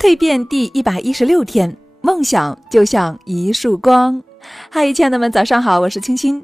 蜕变第一百一十六天，梦想就像一束光。嗨，亲爱的们，早上好，我是清新。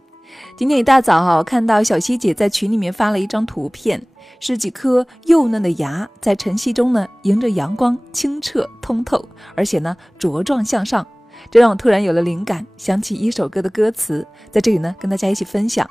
今天一大早哈，我看到小希姐在群里面发了一张图片，是几颗幼嫩的芽在晨曦中呢，迎着阳光清澈通透，而且呢茁壮向上。这让我突然有了灵感，想起一首歌的歌词，在这里呢跟大家一起分享。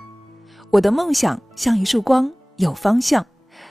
我的梦想像一束光，有方向，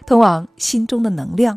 通往心中的能量，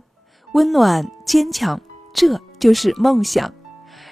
温暖坚强。这就是梦想，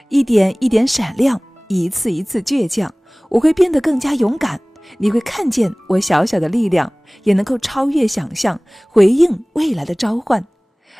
一点一点闪亮，一次一次倔强。我会变得更加勇敢，你会看见我小小的力量，也能够超越想象，回应未来的召唤。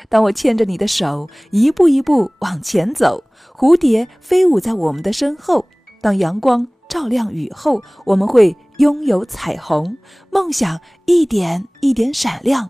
当我牵着你的手，一步一步往前走，蝴蝶飞舞在我们的身后。当阳光照亮雨后，我们会拥有彩虹。梦想一点一点闪亮，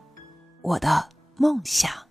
我的梦想。